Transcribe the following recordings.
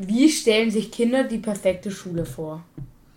wie stellen sich Kinder die perfekte Schule vor?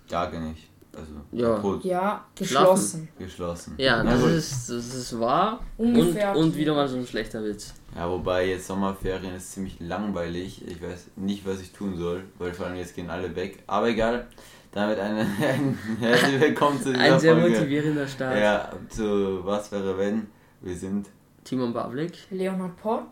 Gar nicht. Also Ja. Ja, geschlossen. Geschlossen. Ja, das ist, das ist wahr. Ungefähr. Und, und wieder mal so ein schlechter Witz. Ja, wobei jetzt Sommerferien ist ziemlich langweilig. Ich weiß nicht, was ich tun soll, weil vor allem jetzt gehen alle weg. Aber egal. Damit eine, ein herzlich willkommen zu dieser Ein sehr Folge. motivierender Start. Ja, zu Was wäre wenn? Wir sind Timon Bavlik. Leonhard Pott.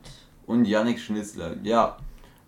und Yannick Schnitzler. Ja,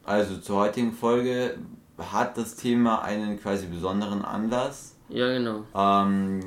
also zur heutigen Folge hat das Thema einen quasi besonderen Anlass. Ja, genau. Ähm,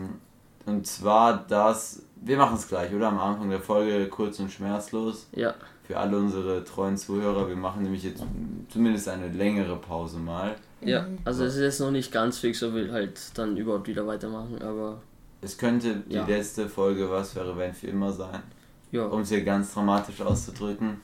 und zwar das, wir machen es gleich, oder? Am Anfang der Folge kurz und schmerzlos. Ja, Für alle unsere treuen Zuhörer, wir machen nämlich jetzt zumindest eine längere Pause mal. ja. Mhm. Also es ist jetzt noch nicht ganz fix, ob wir halt dann überhaupt wieder weitermachen, aber Es könnte die Ja. letzte Folge Was wäre wenn für immer sein, ja. um es hier ganz dramatisch auszudrücken.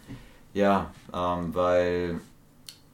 Ja, ähm, weil,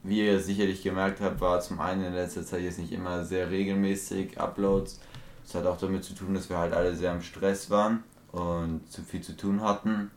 wie ihr sicherlich gemerkt habt, war zum einen in letzter Zeit jetzt nicht immer sehr regelmäßig Uploads. Das hat auch damit zu tun, dass wir halt alle sehr im Stress waren und zu viel zu tun hatten.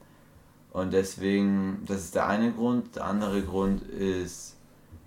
Und deswegen, das ist der eine Grund. Der andere Grund ist,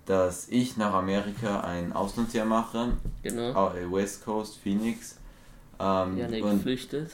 dass ich nach Amerika ein Auslandsjahr mache, Genau. au- äh, West Coast, Phoenix. Ähm, Janik und flüchtet.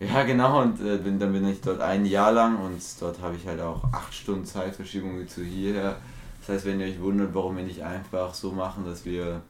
ja, genau, und äh, bin, dann bin ich dort ein Jahr lang und dort habe ich halt auch acht Stunden Zeitverschiebung zu hierher. Das heißt, wenn ihr euch wundert, warum wir nicht einfach so machen, dass wir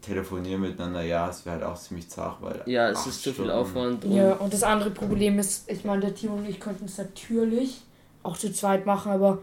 telefonieren miteinander, ja, es wäre halt auch ziemlich zart, weil. Ja, es acht ist zu viel Aufwand. Und Ja, und das andere Problem ist, ich meine, der Timo und ich könnten es natürlich auch zu zweit machen, aber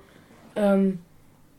ähm,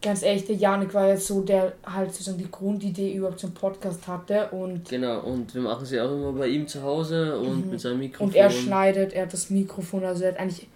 ganz ehrlich, der Janik war jetzt so, der halt sozusagen die Grundidee überhaupt zum Podcast hatte und, Genau, und wir machen sie auch immer bei ihm zu Hause und mit seinem Mikrofon. und er schneidet, er hat das Mikrofon, also er hat eigentlich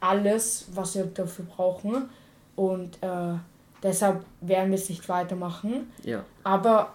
alles, was wir dafür brauchen und äh, deshalb werden wir es nicht weitermachen. Ja, Aber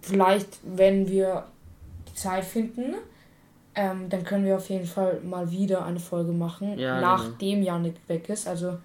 vielleicht, wenn wir die Zeit finden, ähm, dann können wir auf jeden Fall mal wieder eine Folge machen, Ja, nachdem Janik weg ist, also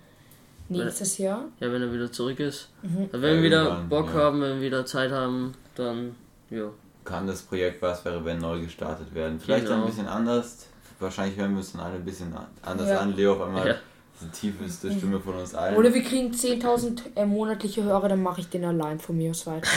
nächstes Jahr. ja, wenn er wieder zurück ist. Mhm. Wenn wir wieder irgendwann, Bock ja. haben, wenn wir wieder Zeit haben, dann ja. Kann das Projekt Was wäre wenn neu gestartet werden? Vielleicht Genau. ein bisschen anders. Wahrscheinlich hören wir uns dann alle ein bisschen an- anders Ja. an. Leo auf einmal Ja. Die tiefeste Stimme von uns allen. Oder wir kriegen 10.000 äh, monatliche Hörer, dann mache ich den allein von mir aus weiter.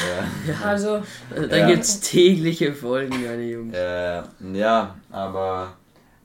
ja. Also, Dann Ja. gibt's tägliche Folgen, meine Jungs. Äh, ja, aber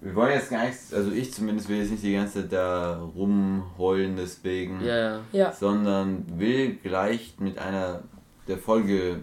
wir wollen jetzt gar nicht, also ich zumindest will jetzt nicht die ganze Zeit da rumheulen deswegen, Ja, ja. ja. sondern will gleich mit einer der Folge,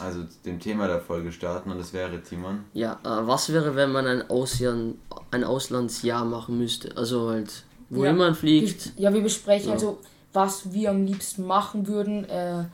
also dem Thema der Folge starten und das wäre Timon. Ja, äh, was wäre, wenn man ein, Ausjahr, ein Auslandsjahr machen müsste? Also halt, wohin Ja. man fliegt. Ja, wir besprechen Ja. also, was wir am liebsten machen würden, äh,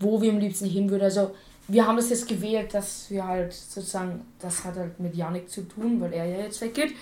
wo wir am liebsten hin würden. Also, wir haben das jetzt gewählt, dass wir halt sozusagen, das hat halt mit Janik zu tun, weil er ja jetzt weggeht.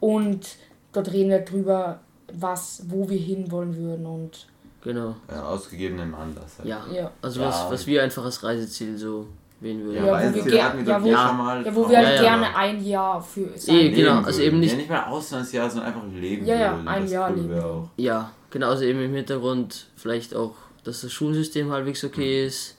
Und dort reden wir drüber, was, wo wir hin wollen würden und Genau. Äh, ausgegebenem Anlass. Halt. Ja. ja. Also Ja. was, was wir einfach als Reiseziel so wählen würden. Ja, Ja, wo wir wir wir ja, wo- ja. schon mal. Ja, wo wir halt ja. gerne ein Jahr für sein. Eh, genau, leben also eben nicht- Ja, nicht mal Auslandsjahr, sondern einfach leben Ja, ja, würden. ein Das Jahr leben auch. Ja, genau, also eben im Hintergrund vielleicht auch, dass das Schulsystem halbwegs okay ist.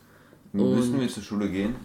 Und- Müssen wir zur Schule gehen?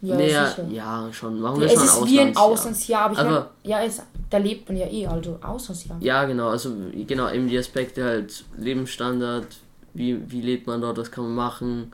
Ja, naja, sicher. ja, schon. Machen wir Ja, es schon ist wie ein Auslandsjahr. Aber ich Aber- ja, es, da lebt man ja eh, also Auslandsjahr. Ja, genau, also genau, eben die Aspekte halt Lebensstandard, wie, wie lebt man dort, was kann man machen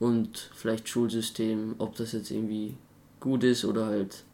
und vielleicht Schulsystem, ob das jetzt irgendwie gut ist oder halt,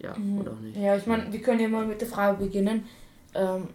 ja, oder auch nicht. Ja, ich meine, wir können ja mal mit der Frage beginnen. Ähm,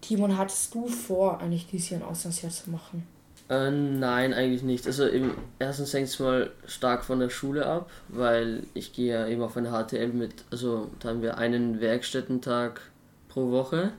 Timon, hattest du vor, eigentlich dieses Jahr ein Auslandsjahr zu machen? Äh, nein, eigentlich nicht. Also eben, erstens hängt es mal stark von der Schule ab, weil ich gehe ja eben auf eine HTL mit, also da haben wir einen Werkstättentag pro Woche.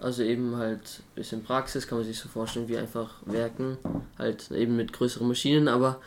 Also eben halt ein bisschen Praxis, kann man sich so vorstellen, wie einfach werken, halt eben mit größeren Maschinen, aber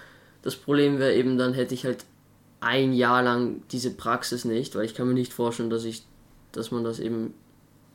das Problem wäre eben, dann hätte ich halt ein Jahr lang diese Praxis nicht, weil ich kann mir nicht vorstellen, dass ich, dass man das eben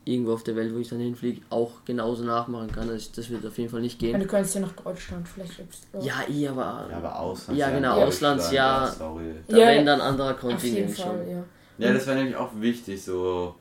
irgendwo auf der Welt, wo ich dann hinfliege, auch genauso nachmachen kann. Das, das wird auf jeden Fall nicht Ja, gehen. du könntest ja nach Deutschland vielleicht. selbst- Ja, eh, aber Ja, aber Auslandsjahr. Ja, genau, in Deutschland, Auslandsjahr. Sorry. da Ja, wenn dann anderer Kontinent Fall, schon. ja. Ja, das wäre nämlich auch wichtig, so.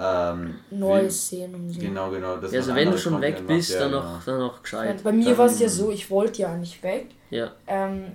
Ähm, Neues sehen und so. Genau, genau. Ja, also wenn du schon weg Kontinente bist, macht, dann ja, noch, dann noch gescheit. Bei mir war es ja so, ich wollte ja nicht weg. Ja, Ähm,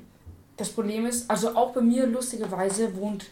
das Problem ist, also auch bei mir lustigerweise wohnt,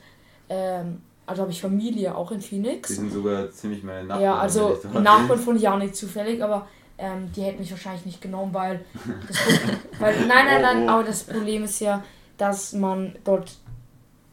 ähm, also habe ich Familie auch in Die Phoenix. sind sogar ziemlich meine Nachbarn. Ja, also Nachbarn von Janik zufällig, aber ähm, die hätten mich wahrscheinlich nicht genommen, weil, das, weil nein, nein, nein, Oh, oh. aber das Problem ist ja, dass man dort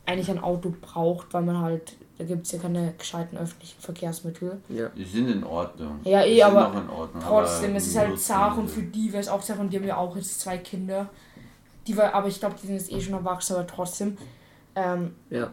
eigentlich ein Auto braucht, weil man halt, da gibt es ja keine gescheiten öffentlichen Verkehrsmittel. Ja. Die sind in Ordnung. Ja, eh, aber Ordnung, Trotzdem, aber es ist halt zart und für die wäre es auch zart und die haben ja auch jetzt zwei Kinder. Die war, aber ich glaube, die sind jetzt eh schon erwachsen, aber trotzdem. Ähm, Ja.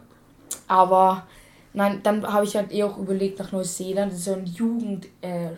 aber nein, dann habe ich halt eh auch überlegt nach Neuseeland, das ist so ein Jugend, äh,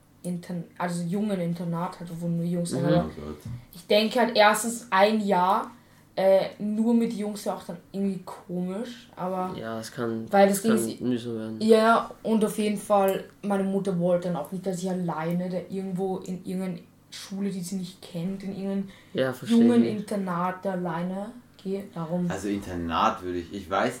Intern also jungen Internat, halt, wo nur Jungs sind. Mhm. Oh ich denke halt erstens ein Jahr äh, nur mit Jungs wäre auch dann irgendwie komisch, aber Ja, es kann, Weil das es Ding ist- mühsam werden. ja, und auf jeden Fall, meine Mutter wollte dann auch nicht, dass ich alleine da irgendwo in irgendeine Schule, die sie nicht kennt, in irgendein Ja, jungen ich. Internat da alleine gehe. Darum. Also Internat würde ich, ich weiß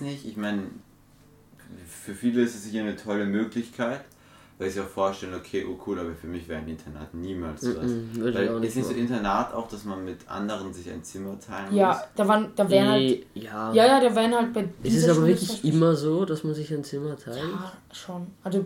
nicht, ich meine, für viele ist es sicher eine tolle Möglichkeit, weil sie auch vorstellen, okay, oh cool, aber für mich wäre ein Internat niemals was. Ich auch Weil nicht ist nicht so. Internat auch, dass man mit anderen sich ein Zimmer teilen Ja, muss? da waren, da wären halt. Nee, ja. Ja, ja, da wären halt bei Ist es aber Schule wirklich immer so, dass man sich ein Zimmer teilt? Ja, schon. Also,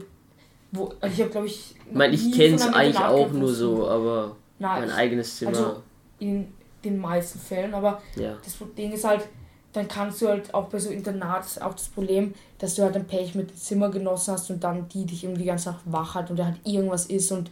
wo, also ich habe glaube ich. Ich meine, ich kenne es eigentlich Internat auch nur so, aber Nein, mein ich- eigenes Zimmer. also- in den meisten Fällen, aber ja. das Ding ist halt, dann kannst du halt auch bei so Internats auch das Problem, dass du halt ein Pech mit dem Zimmergenossen hast und dann die dich irgendwie ganz Nacht wach hat und da halt irgendwas ist und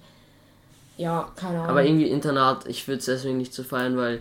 ja, keine Ahnung. Aber irgendwie Internat, ich würde es deswegen nicht so feiern, weil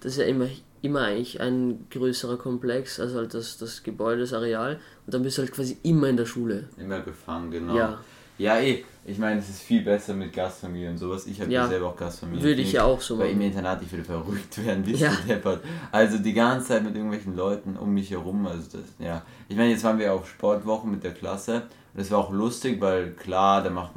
das ist ja immer, immer eigentlich ein größerer Komplex, also halt das, das Gebäude, das Areal. Und dann bist du halt quasi immer in der Schule. Immer gefangen, genau. Ja, Ja, eh. Ich meine, es ist viel besser mit Gastfamilie und sowas. Ich habe Ja. ja selber auch Gastfamilie. würde ich ja auch so Bei machen. im Internat, ich würde verrückt werden, wie Ja. deppert. Also die ganze Zeit mit irgendwelchen Leuten um mich herum. Also das, ja. Ich meine, jetzt waren wir auf Sportwochen mit der Klasse. Und das war auch lustig, weil klar, da macht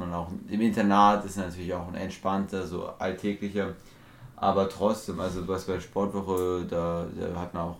man auch. Im Internat ist natürlich auch ein entspannter, so alltäglicher. Aber trotzdem, also was bei Sportwoche, da, da hat man auch.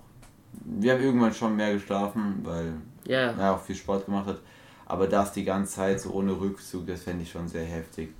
Wir haben irgendwann schon mehr geschlafen, weil Ja, ja, auch viel Sport gemacht hat. Aber das die ganze Zeit so ohne Rückzug, das fände ich schon sehr heftig.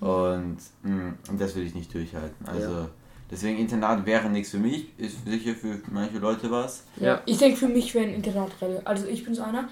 Und, mh, und das will ich nicht durchhalten. Also Ja. deswegen Internat wäre nichts für mich, ist sicher für manche Leute was. Ja. Ich denke, für mich wäre ein Internat. Also, ich bin so einer.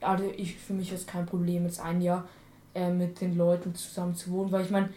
Also, ich, für mich ist es kein Problem, jetzt ein Jahr äh, mit den Leuten zusammen zu wohnen, weil ich meine,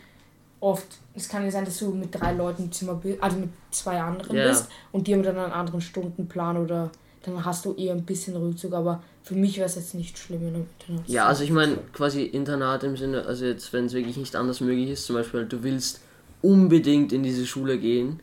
oft, es kann ja sein, dass du mit drei Leuten im Zimmer bist, also mit zwei anderen Ja. bist und die haben dann einen anderen Stundenplan oder dann hast du eher ein bisschen Rückzug, aber für mich wäre es jetzt nicht schlimm in einem Internat. Ja, also ich meine, quasi Internat im Sinne, also jetzt, wenn es wirklich nicht anders möglich ist, zum Beispiel, du willst unbedingt in diese Schule gehen,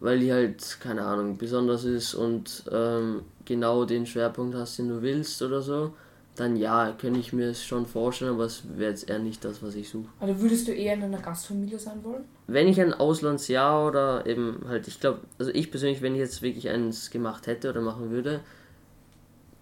weil die halt, keine Ahnung, besonders ist und ähm, genau den Schwerpunkt hast, den du willst oder so, dann ja, könnte ich mir es schon vorstellen, aber es wäre jetzt eher nicht das, was ich suche. Also würdest du eher in einer Gastfamilie sein wollen? Wenn ich ein Auslandsjahr oder eben halt, ich glaube, also ich persönlich, wenn ich jetzt wirklich eins gemacht hätte oder machen würde,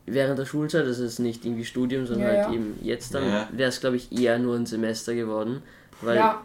während der Schulzeit, das ist nicht irgendwie Studium, sondern Ja, halt ja. eben jetzt dann, Ja. wäre es glaube ich eher nur ein Semester geworden. Weil, ja,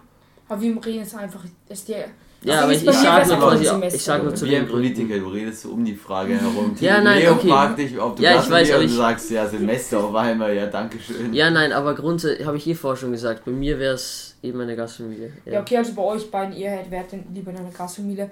aber wir reden jetzt einfach, ist der. Aber Also ich, ich sag nur Semester ich sag nur zu Wie ein. Politiker, du redest so um die Frage herum. Ja, nein, Leo okay. fragt dich, ob du Ja, ich weiß, aber und ich- du sagst, ja, Semester auf einmal, ja, danke schön. Ja, nein, aber grundsätzlich habe ich eh vorher schon gesagt, bei mir wäre es eben eine Gastfamilie. Ja. Ja, okay, also bei euch beiden, ihr hättet wärt denn lieber in einer Gastfamilie.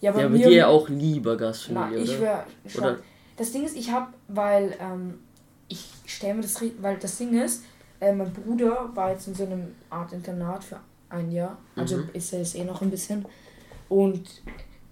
Ja, bei ja bei mir. dir auch lieber Na, Gastfamilie, ich oder? wäre schon. Oder- Das Ding ist, ich habe, weil ähm, ich stelle mir das, weil das Ding ist, äh, mein Bruder war jetzt in so einem Art Internat für ein Jahr, also Mhm. ist er jetzt eh noch ein bisschen. Und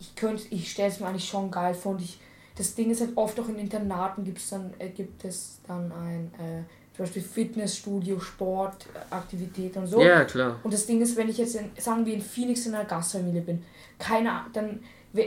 ich könnte, ich stelle es mir eigentlich schon geil vor und ich, das Ding ist halt oft auch in Internaten gibt's dann, äh, gibt es dann ein, äh, zum Beispiel Fitnessstudio, Sport, Aktivitäten und so. Ja, klar. Und das Ding ist, wenn ich jetzt, in, sagen wir, in Phoenix in einer Gastfamilie bin, keine dann,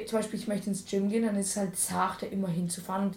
zum Beispiel, ich möchte ins Gym gehen, dann ist es halt zart, da immer hinzufahren. Und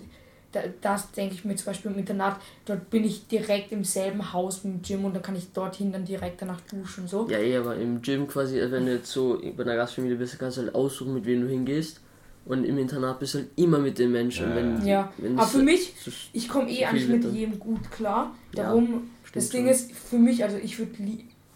das denke ich mir zum Beispiel im Internat, dort bin ich direkt im selben Haus mit dem Gym und dann kann ich dorthin dann direkt danach duschen und so. Ja, eh, aber im Gym quasi, also wenn du jetzt so bei einer Gastfamilie bist, kannst du halt aussuchen, mit wem du hingehst. Und im Internat bist du halt immer mit den Menschen. Ja. Wenn, Ja, wenn aber für mich, so- ich komme eh eigentlich mit dann- jedem gut klar. Ja, Darum, das stimmt Ding schon. ist, für mich, also ich würde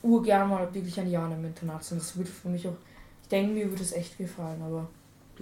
urgern mal wirklich ein Jahr einem Internat sein. Das würde für mich auch, ich denke, mir würde es echt gefallen, aber.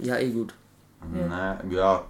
Ja, eh gut. Ja. Naja, ja,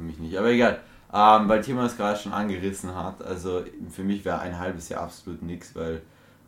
für mich nicht, aber egal. Ähm, weil Timo das gerade schon angerissen hat, also für mich wäre ein halbes Jahr absolut nichts, weil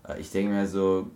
äh, ich denke mir so,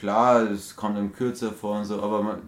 klar, es kommt im kürzer vor und so, aber man,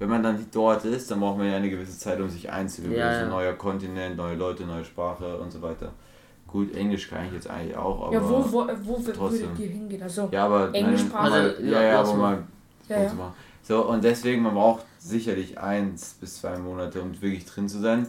wenn man dann dort ist, dann braucht man ja eine gewisse Zeit, um sich einzugewöhnen. Ja, ja. neuer Kontinent, neue Leute, neue Sprache und so weiter. Gut, Englisch kann ich jetzt eigentlich auch, aber. ja, wo, wo, wo würdet ihr hingehen? Also, Ja, aber Englischsprache- Nein, mal, Also, ja, ja, aber mal. Ja, ja. So, und deswegen, man braucht sicherlich eins bis zwei Monate, um wirklich drin zu sein.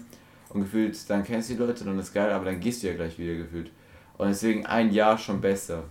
Und gefühlt, dann kennst du die Leute, dann ist geil, aber dann gehst du ja gleich wieder gefühlt. Und deswegen ein Jahr schon besser,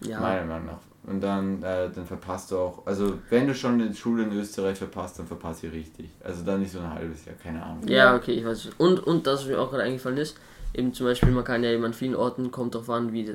Ja. meiner Meinung nach. Und dann, äh, dann verpasst du auch, also wenn du schon die Schule in Österreich verpasst, dann verpasst sie richtig. Also dann nicht so ein halbes Jahr, keine Ahnung. Ja, okay, ich weiß. Und, und das, was mir auch gerade eingefallen ist, eben zum Beispiel, man kann ja eben an vielen Orten, kommt drauf an, wie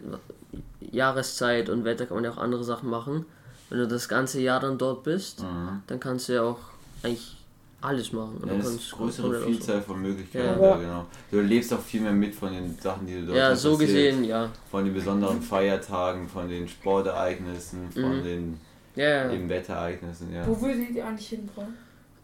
Jahreszeit und Wetter, kann man ja auch andere Sachen machen. Wenn du das ganze Jahr dann dort bist, Mhm. dann kannst du ja auch eigentlich alles machen. Und Ja, du es kannst größere Vielzahl von Möglichkeiten, Ja. ja. genau. Du lebst auch viel mehr mit von den Sachen, die du dort Ja, hast so gesehen, ja. Von den besonderen Feiertagen, von den Sportereignissen, von Mhm. den Ja, ja. eben Wetterereignissen, ja. Wo würdet ihr eigentlich hin wollen?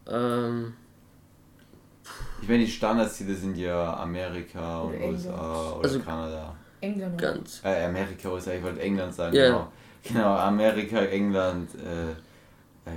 Ähm, Ich meine, die Standardziele sind ja Amerika und Oder England. USA oder Also- Kanada. England. ganz. Äh, Amerika, USA, ich wollte England sagen, Ja. genau. Genau, Amerika, England, äh,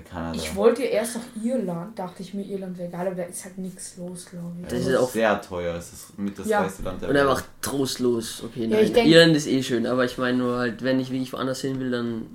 Kanada. Ich wollte erst nach Irland, dachte ich mir, Irland wäre geil, aber da ist halt nichts los, glaube ich. Das das ist auch- sehr teuer, es ist mit das Ja. reichste Land der Und Welt. einfach trostlos. Okay, Ja, nein. Irland ist eh schön, aber ich meine nur halt, wenn ich wirklich woanders hin will, dann.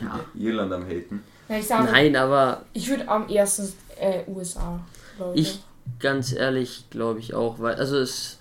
Ja. Irland am Haten. Ja, ich sage, Nein, aber ich würde am ersten äh, USA, glaube ich. Ich- ganz ehrlich glaube ich auch, weil, also es.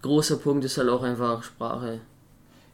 Großer Punkt ist halt auch einfach Sprache.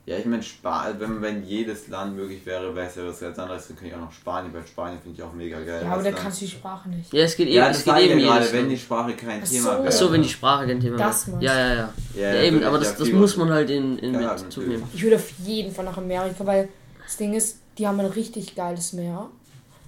Ja, ich meine, Spa wenn, wenn jedes Land möglich wäre, wäre es ja was ganz anderes. Dann könnte ich auch noch Spanien, weil Spanien finde ich auch mega geil. Ja, aber da kannst du die Sprache nicht. Ja, es geht eben, Ja, es das geht sage ich eben ja gerade, wenn die Sprache kein Ach Thema so. wäre. Achso, wenn die Sprache kein Thema Das wäre. meinst Ja, du. ja, ja. Ja, Ja, eben, aber das, ja das muss man halt in, in Ja, mit zunehmen. Ich würde auf jeden Fall nach Amerika, weil das Ding ist, die haben ein richtig geiles Meer.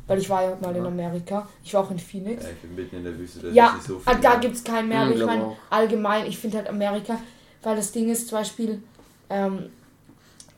Weil ich war ja mal in Ja. Amerika. Ich war auch in Phoenix. Ja, ich bin mitten in der Wüste, da Ja, ist nicht so ah, viel. da gibt es kein Meer, Hm, aber ich meine allgemein, ich finde halt Amerika, weil das Ding ist zum Beispiel, ähm,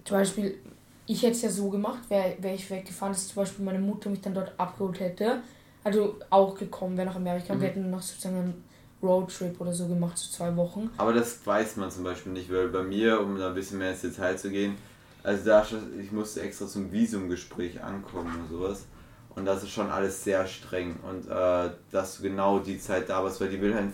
zum Beispiel, ich hätte es ja so gemacht, wäre wär ich weggefahren, dass zum Beispiel meine Mutter mich dann dort abgeholt hätte, also auch gekommen wäre nach Amerika Mhm. wir hätten noch sozusagen einen Roadtrip oder so gemacht, so zwei Wochen. Aber das weiß man zum Beispiel nicht, weil bei mir, um da ein bisschen mehr ins Detail zu gehen, also da, ich musste extra zum Visumgespräch ankommen und sowas. Und das ist schon alles sehr streng. Und äh, dass du genau die Zeit da warst, weil die, will halt,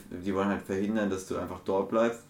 die wollen halt verhindern, dass du einfach dort bleibst.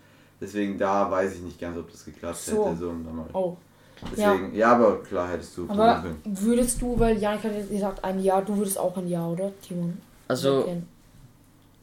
Deswegen da weiß ich nicht ganz, ob das geklappt So. hätte. So, mal- Oh. Deswegen, ja. aber klar hättest du Aber können. würdest du, weil Janik hat ja gesagt ein Jahr, du würdest auch ein Jahr, oder, Timon? Also,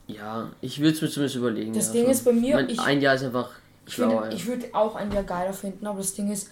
ja, ich würde es mir zumindest überlegen. Das ja, Ding schon. ist bei mir, Mein, ich- ein Jahr ist einfach Ich, finde, ja. ich würde auch ein Jahr geiler finden, aber das Ding ist,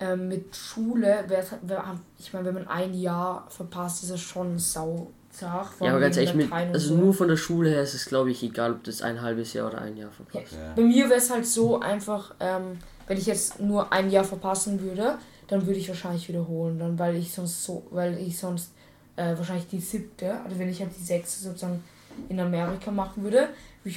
ähm, mit Schule, wär, wär, ich meine, wenn man ein Jahr verpasst, ist das schon sau vor ja, aber ganz ehrlich, mit, also so. nur von der Schule her ist es, glaube ich, egal, ob das ein halbes Jahr oder ein Jahr verpasst. Ja. Bei mir wäre es halt so einfach, ähm, wenn ich jetzt nur ein Jahr verpassen würde, dann würde ich wahrscheinlich wiederholen, dann weil ich sonst so, weil ich sonst äh, wahrscheinlich die siebte, also wenn ich halt die sechste sozusagen in Amerika machen würde, würde ich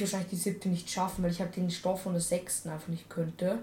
wahrscheinlich die siebte nicht schaffen, weil ich halt den Stoff von der sechsten einfach nicht könnte,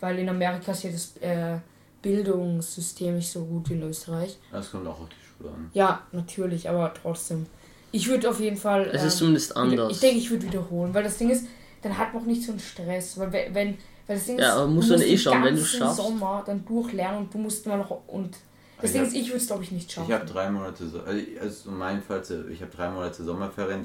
weil in Amerika ist ja das äh, Bildungssystem nicht so gut wie in Österreich. Das kommt auch auf die Schule an. Ja, natürlich, aber trotzdem. Ich würde auf jeden Fall. Es ist ähm, zumindest wieder- anders. Ich denke, ich würde wiederholen, weil das Ding ist, dann hat man auch nicht so einen Stress. Weil we- wenn, weil das Ding Ja, ist, aber musst du dann eh schauen, wenn du schaffst. Sommer dann durchlernen und du musst mal noch und das Ich Ding hab- ist, ich würde es glaube ich nicht schaffen. Ich habe drei Monate, so- also also in meinem Fall, ich habe drei Monate Sommerferien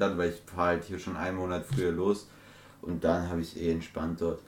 dann, weil ich fahre halt hier schon einen Monat früher los und dann habe ich eh entspannt dort.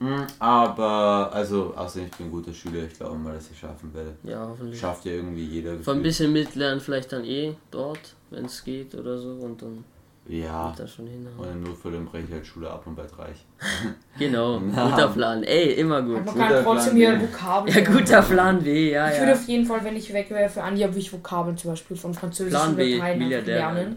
Hm, Aber, also, außerdem ich bin ein guter Schüler, ich glaube mal, dass ich schaffen werde. Ja, hoffentlich. Schafft ja irgendwie jeder. Von ein bisschen mitlernen vielleicht dann eh dort, wenn es geht oder so und dann Ja, das schon und hinhauen. im Notfall dann breche ich halt Schule ab und bald reich. Genau, Na. guter Plan. Ey, immer gut. Hat man guter kann trotzdem Plan hier. Vokabeln. Ja, guter Plan B, ja, Ich würde ja. auf jeden Fall, wenn ich weg wäre für Jahr, würde ich Vokabeln zum Beispiel von Französisch Plan und B, Milliardär lernen.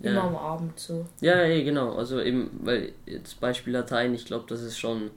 Ja. Immer am Abend so. Ja, ey, genau. Also eben, weil jetzt Beispiel Latein, ich glaube, das ist schon.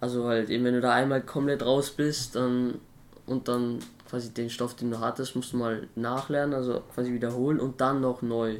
Also halt eben, wenn du da einmal komplett raus bist, dann und dann quasi den Stoff, den du hattest, musst du mal nachlernen, also quasi wiederholen und dann noch neu.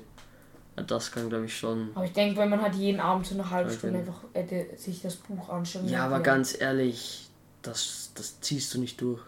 Ja, das kann, glaube ich, schon. Aber ich denke, wenn man halt jeden Abend so eine halbe Okay. Stunde einfach hätte sich das Buch anschauen. Ja, aber ganz ehrlich, das, das ziehst du nicht durch.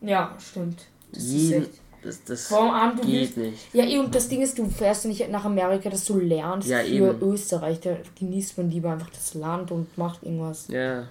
Ja, stimmt. Das Jeden, ist echt. das, das Vor allem, du willst, geht nicht. Ja, eh, und das Ding ist, du fährst nicht nach Amerika, dass du lernst Ja, für eben. Österreich. Da genießt man lieber einfach das Land und macht irgendwas. Ja,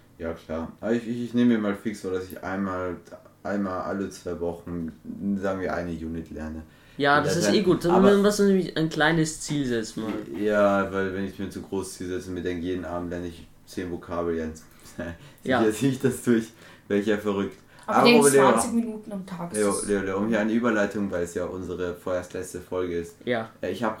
Ja, klar. Aber ich, ich, ich nehme mir mal fix vor, dass ich einmal, einmal alle zwei Wochen, sagen wir, eine Unit lerne. Ja, das ist eh gut. aber- Wenn man was nämlich ein kleines Ziel setzt mal. Ja, weil wenn ich mir zu groß Ziel setze und mir denke, jeden Abend lerne ich 10 Vokabeln, ziehe Ja. ja. ich das durch, wäre ich ja verrückt. Aber, Aber Leo- 20 Minuten am Tag. ist Leo, Leo, Leo, um hier eine Überleitung, weil es ja unsere vorerst letzte Folge ist. Ja. Ich habe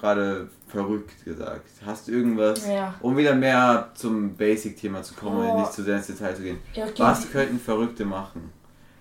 gerade verrückt gesagt. Hast du irgendwas, Ja. um wieder mehr zum Basic-Thema zu kommen und Oh. nicht zu sehr ins Detail zu gehen? Ja, okay, Was könnten Verrückte machen?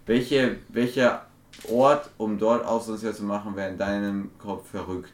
Welche, welcher Ort, um dort Auslandsjahr zu machen, wäre in deinem Kopf verrückt?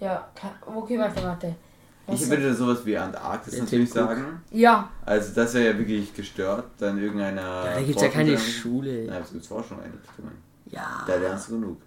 Ja, ka- okay, warte, warte. Was Ich würde sowas wie Antarktis natürlich Tim Cook. sagen. ja, Also das wäre ja wirklich gestört. Dann irgendeiner. Da gibt's ja keine Schule. Nein, es gibt Forschungseinrichtungen. Ja. Da lernst du genug.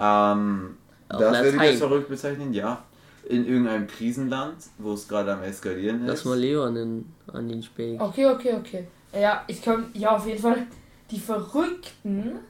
Ähm, das würde ich als verrückt bezeichnen, ja. In irgendeinem Krisenland, wo es gerade am Eskalieren Lass ist. mal Leo an den, an den Speck. okay, okay, okay. Ja, ich kann, ja, auf jeden Fall. Die Verrückten,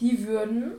die würden,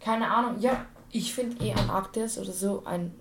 keine Ahnung, ja, ich finde eh Antarktis oder so ein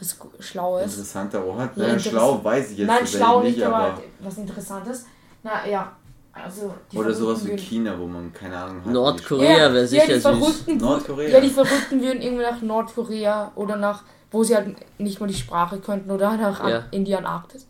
was Schlaues. Interessanter Ort. Ja, Ja, interess- schlau weiß ich jetzt Nein, schlau nicht, nicht, aber aber. was Interessantes. Na ja, also. die Oder sowas wie China, wo man keine Ahnung hat. Nordkorea Ja, wäre ja, sicher die süß. Verrückten, Nordkorea. Ja, die Verrückten würden irgendwie nach Nordkorea oder nach, wo sie halt nicht mal die Sprache könnten oder nach Ja. in die Antarktis.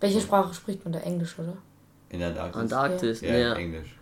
Welche Sprache spricht man da? Englisch, oder? In der Antarktis. Antarktis. Ja, Ja. Englisch.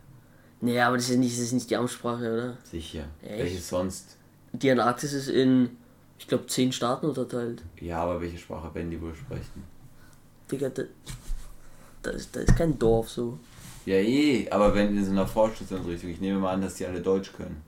Nee, aber das ist, nicht, das ist nicht die Amtssprache, oder? Sicher. Echt? Welche sonst? Die Antarktis ist in, ich glaube, zehn Staaten unterteilt. Ja, aber welche Sprache werden die wohl sprechen? Digga, da, da, ist, da ist kein Dorf so. Ja, eh, aber wenn in so einer Forschungseinrichtung, ich nehme mal an, dass die alle Deutsch können.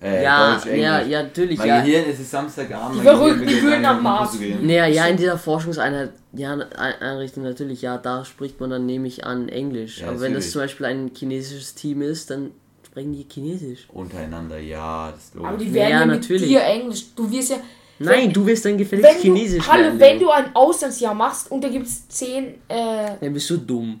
Äh, ja, Deutsch, ja, ja, natürlich, Mein ja. Gehirn ist es Samstagabend. Die Verrückten, die würden am Mars. Naja, ja, in dieser Forschungseinheit, ja, Ein- Einrichtung natürlich, ja, da spricht man dann, nehme ich an, Englisch. Ja, Aber wenn das natürlich. zum Beispiel ein chinesisches Team ist, dann sprechen die Chinesisch. Untereinander, ja, das ist Aber logisch. die werden Ja, ja, mit natürlich. dir Englisch. Du wirst ja. Nein, wenn, du wirst dann gefälligst wenn Chinesisch du, Hallo, lernen, wenn du ein Auslandsjahr machst und da gibt es zehn, äh, Dann bist du dumm.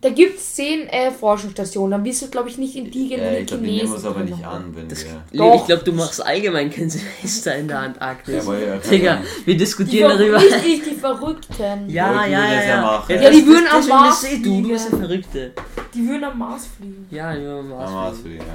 da gibt es zehn äh, Forschungsstationen, dann wirst du, glaube ich, nicht in die gehen, Ja, ich die glaube, die nehmen Chinesen uns aber nicht an, wenn Das, wir. Ich glaube, du machst allgemein kein Semester in der Antarktis. Ja, aber ja, Digga, wir Die diskutieren Ver darüber. nicht ich, die Verrückten. Ja, ja, ja, ja ja. machen. Ja, die würden am Mars bist eh du, du bist der fliegen. Verrückte. Die würden am Mars fliegen. Ja, die würden am Am Mars Mars fliegen. fliegen,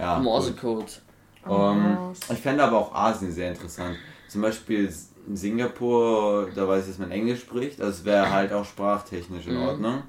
ja. Ja. Morsecode. Am Ähm, Mars. ich fände aber auch Asien sehr interessant. Zum Beispiel in Singapur, da weiß ich, dass man Englisch spricht. Also es wäre halt auch sprachtechnisch in Mhm. Ordnung.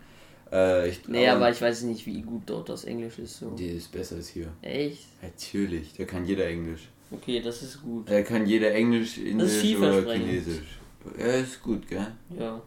Äh, ich, Nee, aber aber ich weiß nicht, wie gut dort das Englisch ist. So. Die ist besser als hier. Echt? Natürlich, da kann jeder Englisch. Okay, das ist gut. Da kann jeder Englisch, Indisch oder. Chinesisch. Ja, ist gut, gell? Ja.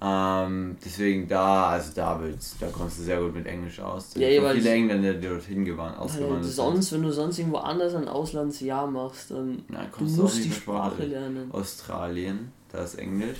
Ähm, deswegen da, also da wird's, da kommst du sehr gut mit Englisch aus. Ja, jeweils- viele Engländer, die dorthin gewandt, Alter, ausgewandert sind. sonst, wenn du sonst irgendwo anders ein Auslandsjahr machst, dann Na, du kommst du auch musst nicht die Sprache lernen. Australien, da ist Englisch.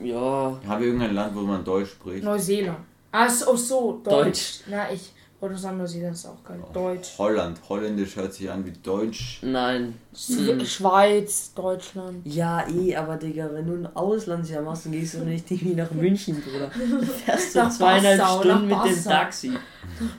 Ja, Habe irgendein Land, wo man Deutsch spricht? Neuseeland. Ah, so, so, Deutsch. Deutsch. Na, ich wollte sagen, Neuseeland ist auch geil. Deutsch. Holland. Holländisch hört sich an wie Deutsch. nein. Sch- Schweiz, Deutschland. Ja, eh, aber Digga, wenn du ein Auslandsjahr machst, dann gehst du nicht irgendwie nach München, Bruder. Du fährst du Nach zweieinhalb Passau, Stunden nach mit dem. Taxi.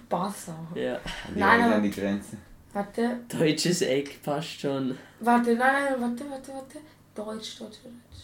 Passau. Ja. Die Nein, Nein, aber- an die Grenze. Warte, Deutsches Eck passt schon. warte, nein, nein, warte, warte, warte. Deutsch, Deutsch, Deutsch.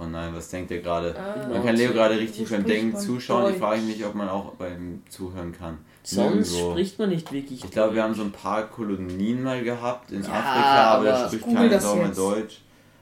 Oh nein, was denkt ihr gerade? Äh, Man kann Leo gerade richtig beim Denken zuschauen. Ich Deutsch? frage mich, ob man auch beim Zuhören kann. Sonst Nirgendwo. spricht man nicht wirklich. Ich glaube, wir haben so ein paar Kolonien mal gehabt in Ja, Afrika, aber da aber- spricht keiner Sau mehr. Deutsch.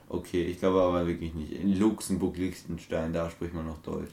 Okay, ich glaube aber wirklich nicht. In Luxemburg, Liechtenstein, da spricht man noch Deutsch.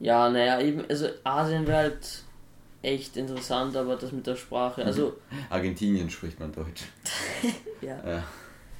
Ja, naja, eben, also Asien wäre halt echt interessant, aber das mit der Sprache, also, Argentinien spricht man Deutsch. ja. Ja.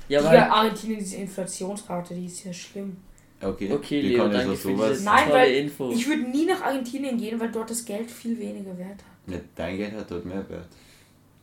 Ja, Ja, weil, Argentinien, diese Inflationsrate, die ist ja schlimm. Okay, okay, wie Leo, danke für sowas? diese Nein, tolle weil Info. Ich würde nie nach Argentinien gehen, weil dort das Geld viel weniger wert hat. Ja, dein Geld hat dort mehr Wert.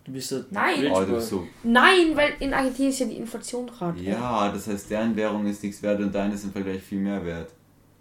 Du bist so Nein. rich Oh, du bist so. Nein, weil in Argentinien ist ja die Inflationsrate. Ja, das heißt, deren Währung ist nichts wert und deine ist im Vergleich viel mehr wert.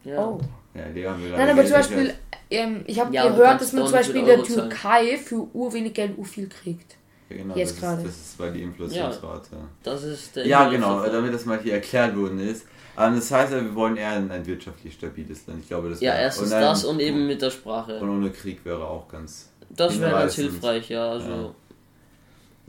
Ja. Oh. Ja, die haben wir gerade Nein, aber Geld zum Beispiel, erklärt. ähm, ich habe Ja, du gehört, kannst dass man zum dort Beispiel in mit der Euro zahlen. Türkei für urwenig Geld ur viel kriegt. Ja, genau, jetzt das gerade. Ist, das ist weil die Inflationsrate. Das ist der Ja, genau, davon. damit das mal hier erklärt worden ist. Ähm, das heißt, wir wollen eher ein, ein wirtschaftlich stabiles Land. Ich glaube, das Ja, wär- erstens ein- das und eben mit der Sprache. Und ohne Krieg wäre auch ganz. Das wäre ganz hilfreich, ja. Also. Ja.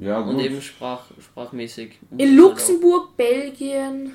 Ja, gut. Und eben Sprach, sprachmäßig. In Luxemburg, Belgien,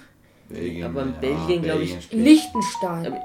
Belgien, Aber in ja, Belgien, glaub ich, Liechtenstein. Aber-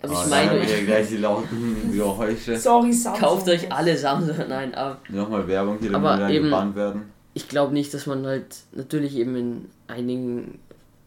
Aber Oh, ich meine, ich, gleich die lauten Geräusche. Sorry, Samsung. kauft euch alle Samsung. Nein, aber Nochmal Werbung hier, damit wir eben- gebannt werden. ich glaube nicht, dass man halt natürlich eben in einigen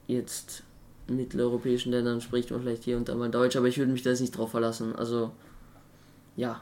jetzt mitteleuropäischen Ländern spricht man vielleicht hier und da mal Deutsch, aber ich würde mich da jetzt nicht drauf verlassen. Also ja,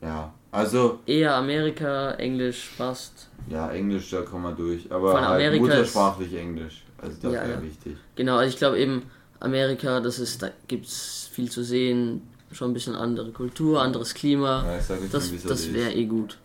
Ja, Also, Eher Amerika, Englisch passt. ja, Englisch, da kommen wir durch. Aber Von halt Amerika muttersprachlich Englisch. Also das Ja, wäre wichtig. Genau, also ich glaube eben Amerika, das ist, da gibt's viel zu sehen, schon ein bisschen andere Kultur, anderes Klima. Ja, Das, es das wäre eh gut.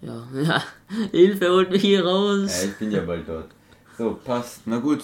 Ja, ja. Hilfe, holt mich hier raus. Ja, ich bin ja bald dort. So, passt. Na gut.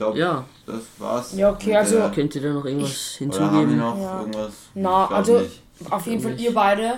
Ich glaube, Ja, das war's. Ja, okay, also- der- könnt ihr da noch irgendwas Oder haben wir hinzugeben? noch Ja. irgendwas? Na, also- nicht. Auf jeden Fall, ihr beide,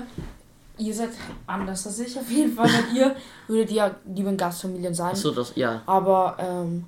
ihr seid anders als ich auf jeden Fall. Weil ihr würdet ja lieber in Gastfamilien sein. Achso, das, ja. Aber, ähm,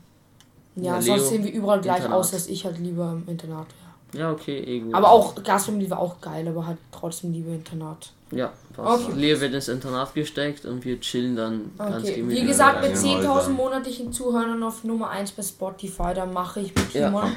ja, Ja, sonst sehen wir überall gleich Internat. aus, dass ich halt lieber im Internat wäre. Ja, okay, eh gut. Aber auch Gastfamilie war auch geil, aber halt trotzdem lieber Internat. Ja, passt. Okay. Leo wird ins Internat gesteckt und wir chillen dann ganz Okay, gemütlich. wie gesagt, mit Ja, 10.000 Häuser. monatlichen Zuhörern auf Nummer 1 bei Spotify, da mache ich mit Ja.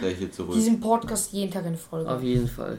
Diesen Podcast jeden Tag eine Folge. Auf jeden Fall.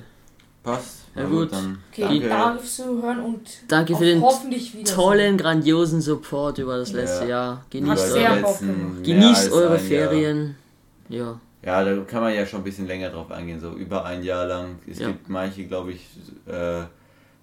Passt. Ja, Na gut. dann Okay, danke. danke fürs Zuhören und Danke für den hoffentlich wieder. tollen, grandiosen Support über das Ja. letzte Jahr. Hat Genießt, eure, letzten genießt eure ein Jahr. Ferien. Ja. Ja, da kann man ja schon ein bisschen länger drauf eingehen, so über ein Jahr lang. Es Ja. gibt manche, glaube ich, äh,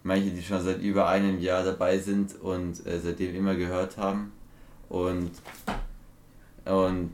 manche, die schon seit über einem Jahr dabei sind und äh, seitdem immer gehört haben. Und, und,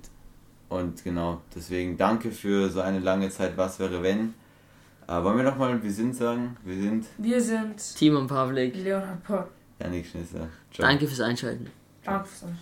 und genau, deswegen danke für so eine lange Zeit. Was wäre wenn? Äh, wollen wir nochmal wir sind sagen? Wir sind Wir sind Timon Pavlik, Leonhard Pott. Janik Schnisser. Ciao. danke fürs Einschalten. Danke fürs Anschauen.